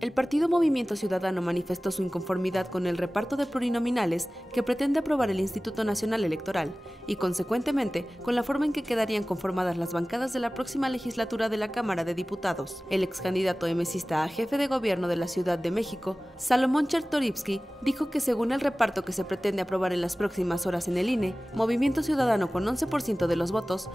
El Partido Movimiento Ciudadano manifestó su inconformidad con el reparto de plurinominales que pretende aprobar el Instituto Nacional Electoral y, consecuentemente, con la forma en que quedarían conformadas las bancadas de la próxima legislatura de la Cámara de Diputados. El ex candidato emesista a jefe de gobierno de la Ciudad de México, Salomón Chertorivsky, dijo que según el reparto que se pretende aprobar en las próximas horas en el INE, Movimiento Ciudadano con 11% de los votos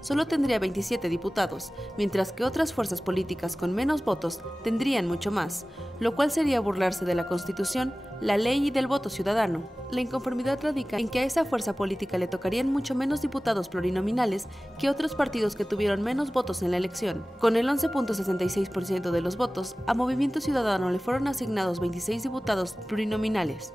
solo tendría 27 diputados, mientras que otras fuerzas políticas con menos votos tendrían mucho más lo cual sería burlarse de la Constitución, la ley y del voto ciudadano. La inconformidad radica en que a esa fuerza política le tocarían mucho menos diputados plurinominales que otros partidos que tuvieron menos votos en la elección. Con el 11.66% de los votos, a Movimiento Ciudadano le fueron asignados 26 diputados plurinominales.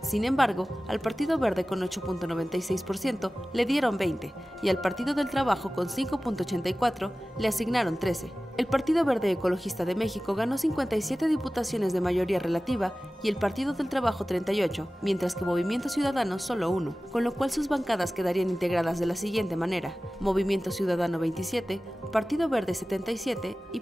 Sin embargo, al Partido Verde con 8.96% le dieron 20 y al Partido del Trabajo con 5.84 le asignaron 13. El Partido Verde Ecologista de México ganó 57 diputaciones de mayoría relativa y el Partido del Trabajo 38, mientras que Movimiento Ciudadano solo uno, con lo cual sus bancadas quedarían integradas de la siguiente manera: Movimiento Ciudadano 27, Partido Verde 77 y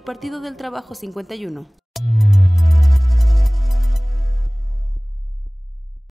Partido del Trabajo 51.